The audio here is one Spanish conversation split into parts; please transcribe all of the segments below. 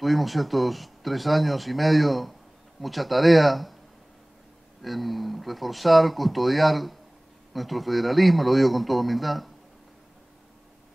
tuvimos estos tres años y medio mucha tarea en reforzar, custodiar nuestro federalismo, lo digo con toda humildad.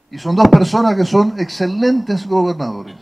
Y son dos personas que son excelentes gobernadores.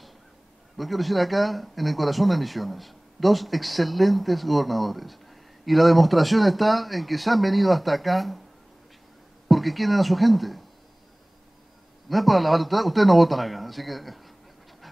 Lo quiero decir acá en el corazón de Misiones. Dos excelentes gobernadores. Y la demostración está en que se han venido hasta acá porque quieren a su gente. No es para lavar, ustedes no votan acá, así que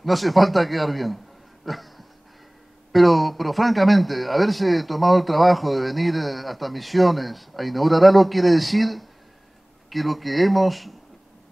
no hace falta quedar bien. Pero, pero francamente, haberse tomado el trabajo de venir eh, hasta Misiones a inaugurar algo quiere decir que lo que hemos,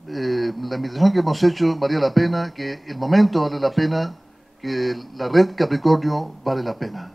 eh, la invitación que hemos hecho valía la pena, que el momento vale la pena, que la red Capricornio vale la pena.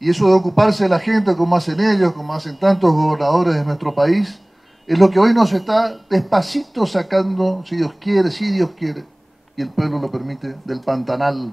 Y eso de ocuparse de la gente como hacen ellos, como hacen tantos gobernadores de nuestro país, es lo que hoy nos está despacito sacando, si Dios quiere, si Dios quiere, el pueblo lo permite, del pantanal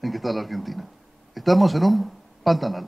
en que está la Argentina. Estamos en un pantanal.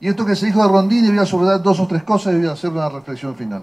Y esto que se dijo de Rondini, voy a subrayar dos o tres cosas y voy a hacer una reflexión final.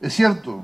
Es cierto,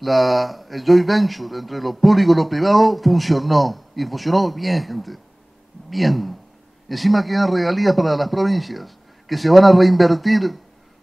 el joint venture entre lo público y lo privado funcionó, y funcionó bien, gente, bien. Encima quedan regalías para las provincias, que se van a reinvertir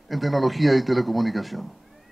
en tecnología y telecomunicación.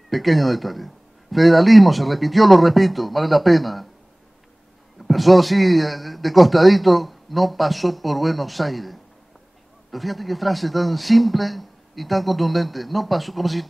Pequeño detalle. Federalismo, se repitió, lo repito, vale la pena. Empezó así, eh, de costadito, no pasó por Buenos Aires. Pero fíjate qué frase tan simple y tan contundente. No pasó, como si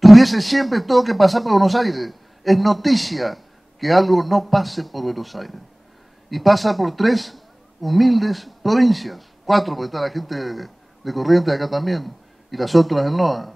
tuviese siempre todo que pasar por Buenos Aires. Es noticia que algo no pase por Buenos Aires. Y pasa por tres humildes provincias. Cuatro, porque está la gente de Corrientes acá también. Y las otras en NOA.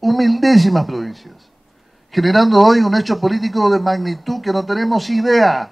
Humildísimas provincias. Generando hoy un hecho político de magnitud que no tenemos idea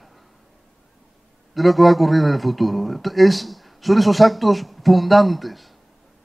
de lo que va a ocurrir en el futuro. Es, son esos actos fundantes,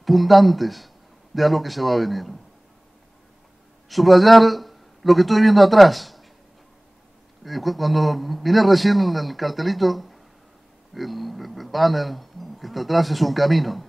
fundantes de algo que se va a venir. Subrayar lo que estoy viendo atrás. Eh, cuando vine recién el cartelito, el, banner que está atrás es un camino.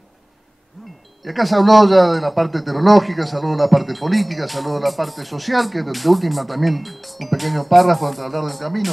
Y acá se habló ya de la parte teológica, se habló de la parte política, se habló de la parte social, que de última también un pequeño párrafo antes de hablar del camino.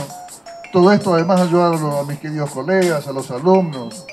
Todo esto además ayudar a mis queridos colegas, a los alumnos,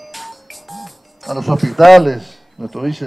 a los hospitales, nuestro vice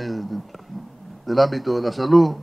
del ámbito de la salud,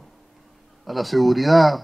a la seguridad.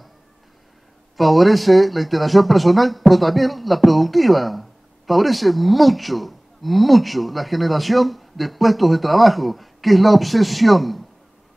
Favorece la integración personal, pero también la productiva. Favorece mucho, mucho la generación de puestos de trabajo, que es la obsesión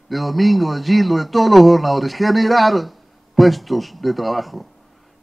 de Domingo, de Gilo, de todos los gobernadores, generar puestos de trabajo,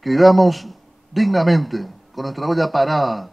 que vivamos dignamente, con nuestra olla parada,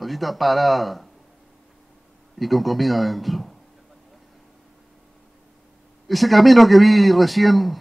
ollita parada y con comida adentro. Ese camino que vi recién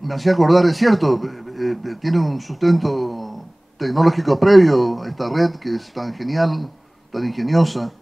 me hacía acordar, es cierto, eh, eh, tiene un sustento tecnológico previo a esta red que es tan genial, tan ingeniosa.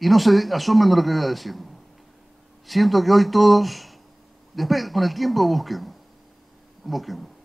Y no se asomen de lo que voy a decir. Siento que hoy todos, después con el tiempo busquen, busquen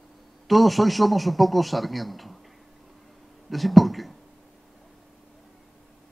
todos hoy somos un poco Sarmiento. Decir por qué.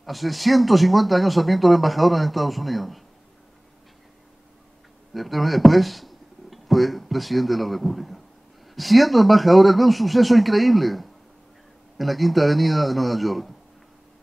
Hace 150 años Sarmiento era embajador en Estados Unidos. Después fue presidente de la República. Siendo embajador, él ve un suceso increíble en la Quinta Avenida de Nueva York.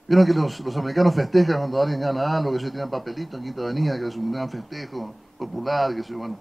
Vieron que los, americanos festejan cuando alguien gana algo, que se tiran papelito en Quinta Avenida, que es un gran festejo popular, que se bueno.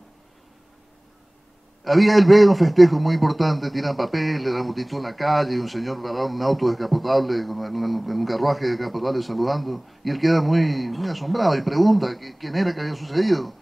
Había el ve un festejo muy importante, tiran papeles, la multitud en la calle, un señor en un auto descapotable, en un, carruaje descapotable saludando, y él queda muy asombrado y pregunta quién era que había sucedido.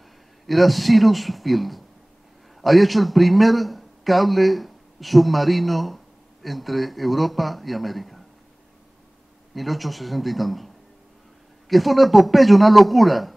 Era Cyrus Field. Había hecho el primer cable submarino entre Europa y América. 1860 y tanto. Que fue una epopeya, una locura.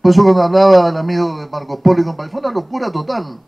Por eso cuando hablaba el amigo de Marco Polo y compañía, fue una locura total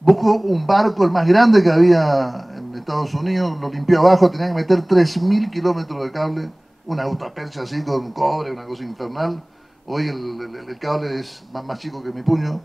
buscó un barco, el más grande que había en Estados Unidos, lo limpió abajo, tenía que meter 3.000 kilómetros de cable, una autopercha así con cobre, una cosa infernal. Hoy el, cable es más, chico que mi puño,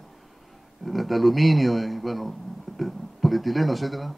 de, aluminio y bueno, polietileno, etc.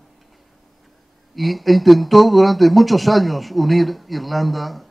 Y, e intentó durante muchos años unir Irlanda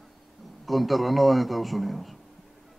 con Terranova en Estados Unidos.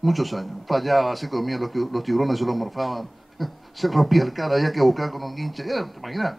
Muchos años. Fallaba, se comía, los, los tiburones se lo morfaban se rompía el cara, había que buscar con un guinche, ¿te imaginas?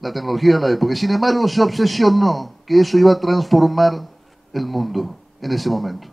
la tecnología de la época. Sin embargo, se obsesionó que eso iba a transformar el mundo en ese momento.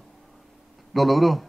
Lo logró.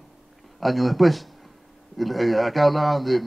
Años después. Eh, acá hablaban de,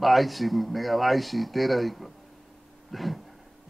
bytes y megabytes y teras. Y...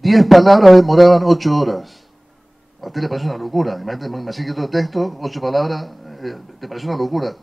Diez palabras demoraban ocho horas. A usted le parece una locura. Imagínate, me todo el texto, ocho palabras, eh, te parece una locura.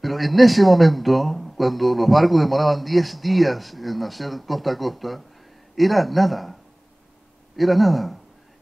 Pero en ese momento, cuando los barcos demoraban 10 días en hacer costa a costa, era nada. Era nada.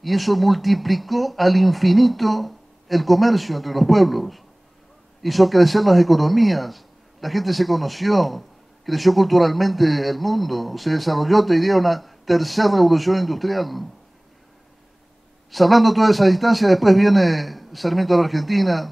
Y eso multiplicó al infinito el comercio entre los pueblos. Hizo crecer las economías. La gente se conoció, creció culturalmente el mundo, se desarrolló, te diría, una tercera revolución industrial. Hablando toda esa distancia, después viene Sarmiento de la Argentina,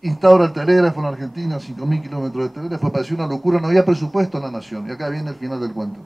instaura el telégrafo en Argentina, 5.000 kilómetros de telégrafo, pareció una locura, no había presupuesto en la nación, y acá viene el final del cuento.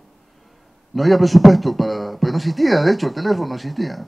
No había presupuesto para, pues no existía, de hecho, el teléfono no existía.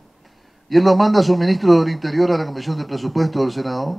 Y él lo manda a su ministro del Interior a la Comisión de Presupuesto del Senado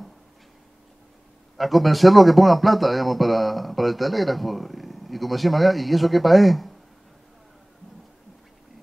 a convencerlo que pongan plata, digamos, para, el telégrafo. Y, como decíamos acá, ¿y eso qué pagué?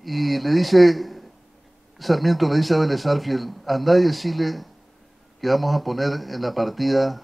Y le dice, Sarmiento le dice a Vélez Arfiel, andá y decirle que vamos a poner en la partida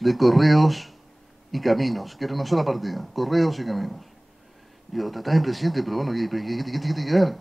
de correos y caminos, que era una sola partida, correos y caminos. Y yo, estás en presidente, pero bueno, ¿qué, tiene que ver?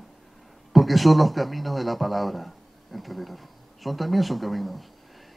Porque son los caminos de la palabra, el telégrafo. Son, también son caminos.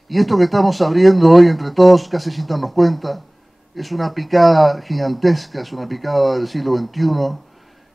Y esto que estamos abriendo hoy entre todos, casi sin darnos cuenta, es una picada gigantesca, es una picada del siglo XXI,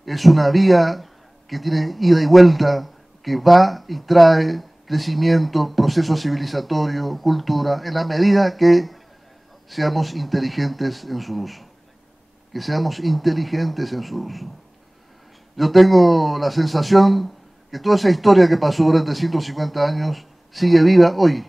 es una vía que tiene ida y vuelta, que va y trae crecimiento, proceso civilizatorio, cultura, en la medida que seamos inteligentes en su uso. Que seamos inteligentes en su uso. Yo tengo la sensación que toda esa historia que pasó durante 150 años sigue viva hoy.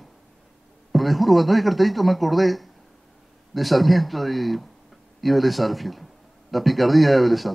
Pero les juro, cuando vi cartelito me acordé de Sarmiento y, y la picardía de Vélez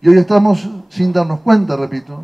Y hoy estamos, sin darnos cuenta, repito,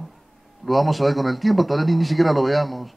lo vamos a ver con el tiempo, tal vez ni, siquiera lo veamos.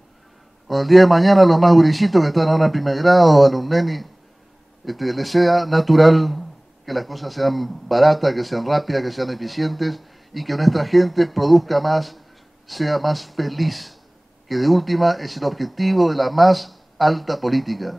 Con el día de mañana los más gurisitos que están ahora en primer grado, en un neni, este, les sea natural que las cosas sean baratas, que sean rápidas, que sean eficientes y que nuestra gente produzca más, sea más feliz, que de última es el objetivo de la más alta política,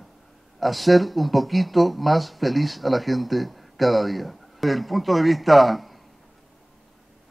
hacer un poquito más feliz a la gente cada día. Desde el punto de vista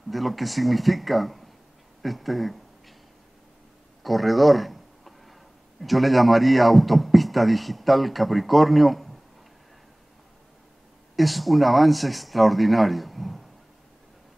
de lo que significa este corredor, yo le llamaría autopista digital Capricornio, es un avance extraordinario.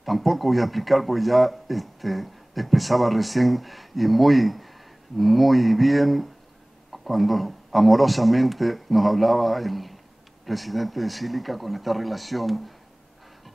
Tampoco voy a explicar porque ya este, expresaba recién y muy, muy bien cuando amorosamente nos hablaba el presidente de Sílica con esta relación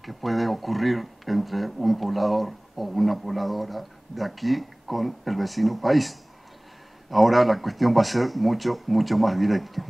que puede ocurrir entre un poblador o una pobladora de aquí con el vecino país. Ahora la cuestión va a ser mucho, mucho más directa.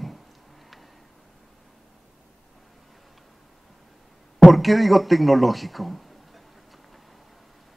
¿Por qué digo tecnológico?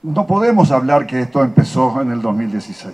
No podemos hablar que esto empezó en el 2016.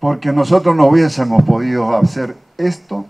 Porque nosotros no hubiésemos podido hacer esto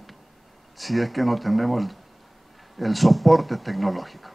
si es que no tenemos el soporte tecnológico.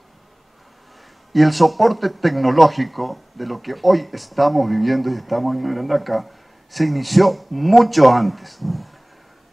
Y el soporte tecnológico de lo que hoy estamos viviendo y estamos viviendo acá, se inició mucho antes,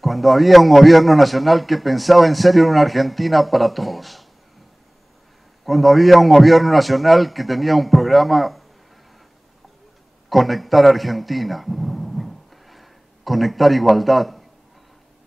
cuando había un gobierno nacional que pensaba en serio en una Argentina para todos, cuando había un gobierno nacional que tenía un programa Conectar Argentina, Conectar Igualdad,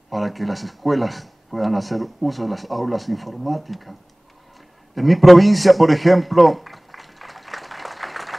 para que las escuelas puedan hacer uso de las aulas informáticas, en mi provincia, por ejemplo,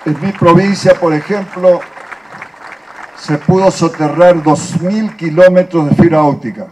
en mi provincia, por ejemplo, se pudo soterrar 2.000 kilómetros de fibra óptica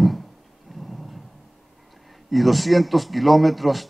y 200 kilómetros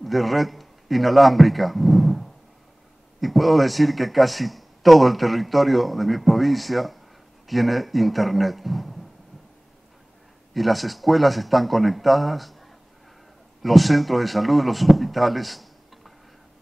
de red inalámbrica. Y puedo decir que casi todo el territorio de mi provincia tiene internet. Y las escuelas están conectadas los centros de salud, los hospitales,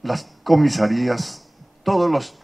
las comisarías, todas las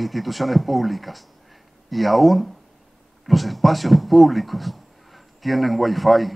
instituciones públicas y aún los espacios públicos tienen wifi.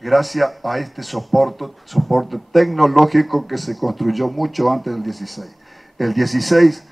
gracias a este soporte, soporte tecnológico que se construyó mucho antes del 16. El 16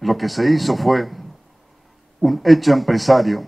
lo que se hizo fue un hecho empresario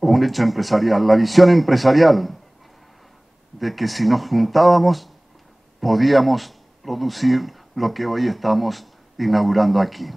o un hecho empresarial, la visión empresarial de que si nos juntábamos podíamos producir lo que hoy estamos inaugurando aquí,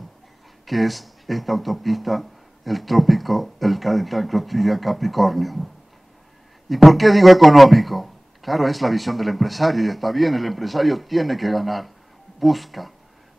que es esta autopista, el trópico, el Capricornio. ¿Y por qué digo económico? Claro, es la visión del empresario y está bien, el empresario tiene que ganar, busca,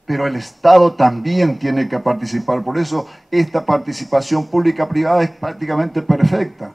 pero el Estado también tiene que participar. Por eso esta participación pública-privada es prácticamente perfecta,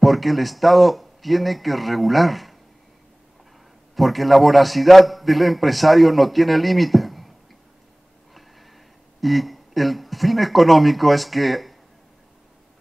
porque el Estado tiene que regular, porque la voracidad del empresario no tiene límite. Y el fin económico es que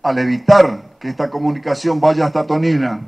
al evitar que esta comunicación vaya hasta Tonina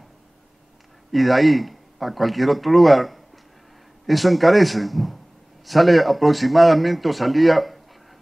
y de ahí a cualquier otro lugar, eso encarece sale aproximadamente o salía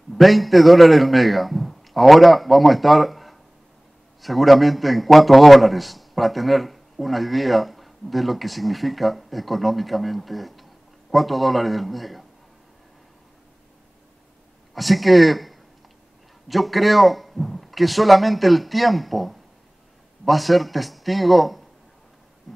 20 dólares el mega. Ahora vamos a estar seguramente en 4 dólares para tener una idea de lo que significa económicamente esto. 4 dólares el mega. Así que yo creo que solamente el tiempo va a ser testigo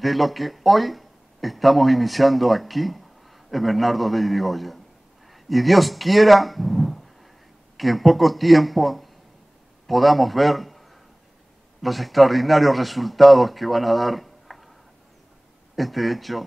de lo que hoy estamos iniciando aquí en Bernardo de Irigoyen. Y Dios quiera que en poco tiempo podamos ver los extraordinarios resultados que van a dar este hecho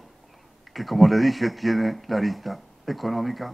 que, como le dije, tiene la arista económica,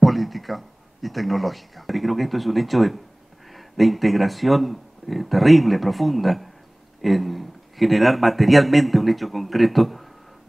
política y tecnológica. Y creo que esto es un hecho de, integración eh, terrible, profunda, en generar materialmente un hecho concreto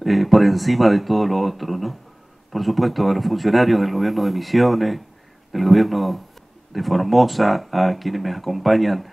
eh, por encima de todo lo otro, ¿no? Por supuesto, a los funcionarios del gobierno de Misiones, del gobierno de Formosa, a quienes me acompañan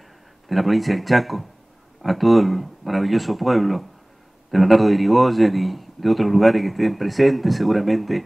de la provincia del Chaco, a todo el maravilloso pueblo de Bernardo de Irigoyen y de otros lugares que estén presentes, seguramente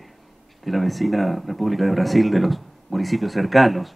de la vecina República de Brasil, de los municipios cercanos,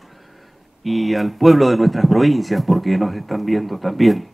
y al pueblo de nuestras provincias, porque nos están viendo también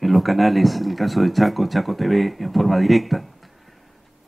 en los canales, en el caso de Chaco, Chaco TV, en forma directa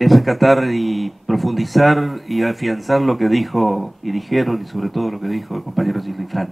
es rescatar y profundizar y afianzar lo que dijo y dijeron y sobre todo lo que dijo el compañero Gilles Fran.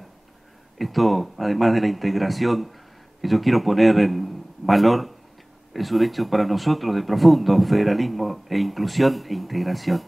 Esto, además de la integración que yo quiero poner en valor, es un hecho para nosotros de profundo federalismo e inclusión e integración.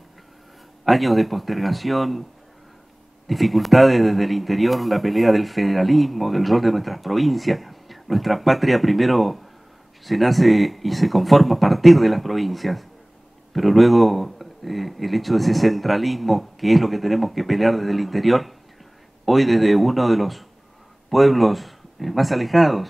Años de postergación, dificultades desde el interior, la pelea del federalismo, del rol de nuestras provincias. Nuestra patria primero se nace y se conforma a partir de las provincias pero luego eh, el hecho de ese centralismo, que es lo que tenemos que pelear desde el interior, hoy desde uno de los pueblos eh, más alejados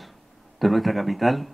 de nuestra capital,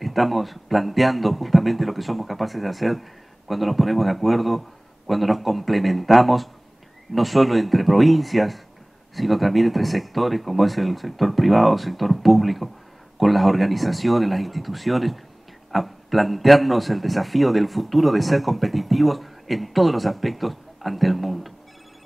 estamos planteando justamente lo que somos capaces de hacer cuando nos ponemos de acuerdo, cuando nos complementamos, no solo entre provincias, sino también entre sectores como es el sector privado, el sector público, con las organizaciones, las instituciones, plantearnos el desafío del futuro de ser competitivos en todos los aspectos ante el mundo.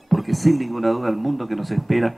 Porque sin ninguna duda el mundo que nos espera,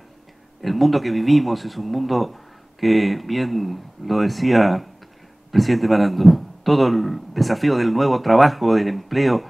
el mundo que vivimos es un mundo que bien lo decía el presidente Marando, todo el desafío del nuevo trabajo, del empleo,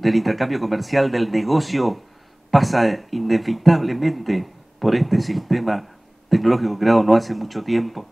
del intercambio comercial, del negocio, pasa inevitablemente por este sistema tecnológico creado no hace mucho tiempo,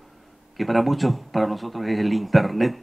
que para muchos, para nosotros es el Internet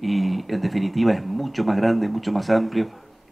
y en definitiva es mucho más grande, mucho más amplio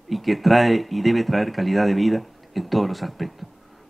y que trae y debe traer calidad de vida en todos los aspectos.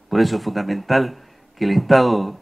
Por eso es fundamental que el Estado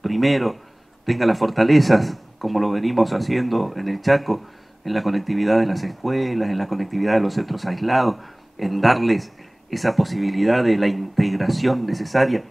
primero tenga las fortalezas, como lo venimos haciendo en el Chaco, en la conectividad de las escuelas, en la conectividad de los centros aislados, en darles esa posibilidad de la integración necesaria.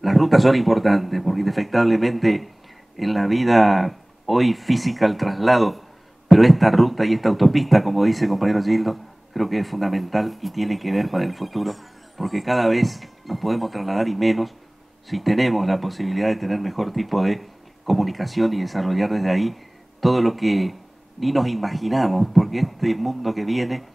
Las rutas son importantes porque indefectablemente en la vida hoy física el traslado pero esta ruta y esta autopista, como dice el compañero Gildo, creo que es fundamental y tiene que ver para el futuro, porque cada vez nos podemos trasladar y menos si tenemos la posibilidad de tener mejor tipo de comunicación y desarrollar desde ahí todo lo que ni nos imaginamos, porque este mundo que viene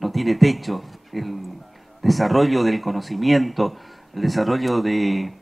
no tiene techo. El desarrollo del conocimiento, el desarrollo de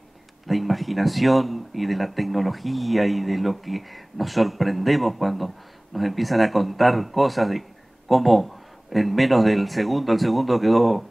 la imaginación y de la tecnología y de lo que nos sorprendemos cuando nos empiezan a contar cosas de cómo en menos del segundo, el segundo quedó,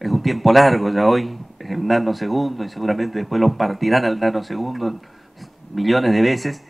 es un tiempo largo ya hoy, es el nanosegundo y seguramente después lo partirán al nanosegundo millones de veces,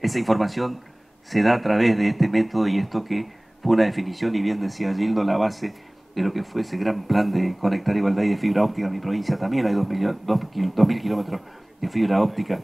esa información se da a través de este método y esto que fue una definición y bien decía Gildo, la base de lo que fue ese gran plan de conectar igualdad y de fibra óptica en mi provincia. También, hay 2.000 kilómetros de fibra óptica,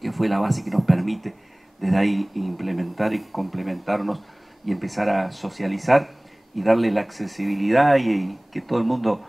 que fue la base que nos permite desde ahí implementar y complementarnos y empezar a socializar y darle la accesibilidad y, que todo el mundo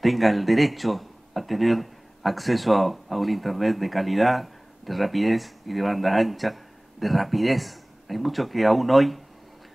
tenga el derecho a tener acceso a, un internet de calidad, de rapidez y de banda ancha, de rapidez. Hay muchos que aún hoy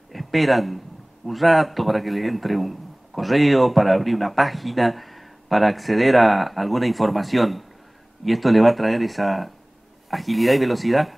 esperan un rato para que le entre un correo, para abrir una página, para acceder a alguna información. Y esto le va a traer esa agilidad y velocidad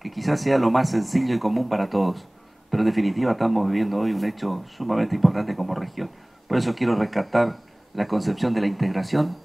que quizás sea lo más sencillo y común para todos. Pero en definitiva estamos viviendo hoy un hecho sumamente importante como región. Por eso quiero rescatar la concepción de la integración,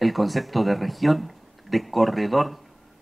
el concepto de región, de corredor.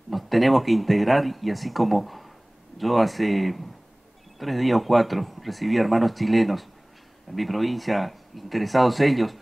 Nos tenemos que integrar y así como yo hace tres días o cuatro recibí hermanos chilenos en mi provincia, interesados ellos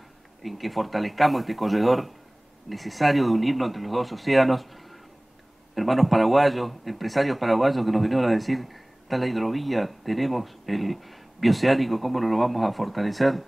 en que fortalezcamos este corredor necesario de unirnos entre los dos océanos, hermanos paraguayos, empresarios paraguayos que nos vinieron a decir, está la hidrovía, tenemos el bioceánico, ¿cómo nos lo vamos a fortalecer?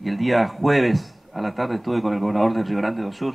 Y el día jueves a la tarde estuve con el gobernador del Río Grande do Sur,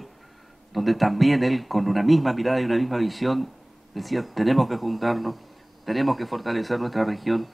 donde también él, con una misma mirada y una misma visión, decía, tenemos que juntarnos, tenemos que fortalecer nuestra región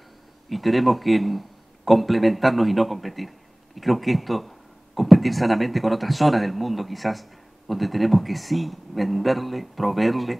y tenemos que complementarnos y no competir. Y creo que esto, competir sanamente con otras zonas del mundo quizás, donde tenemos que sí venderle, proveerle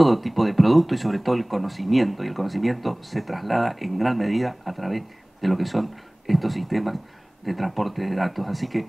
todo tipo de producto y sobre todo el conocimiento. Y el conocimiento se traslada en gran medida a través de lo que son estos sistemas de transporte de datos. Así que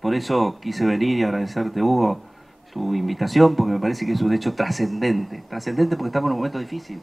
por eso quise venir y agradecerte, Hugo, tu invitación, porque me parece que es un hecho trascendente. Trascendente porque estamos en un momento difícil.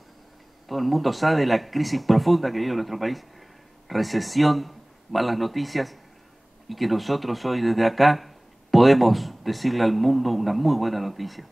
Todo el mundo sabe la crisis profunda que vive nuestro país, recesión, malas noticias, y que nosotros hoy desde acá podemos decirle al mundo una muy buena noticia.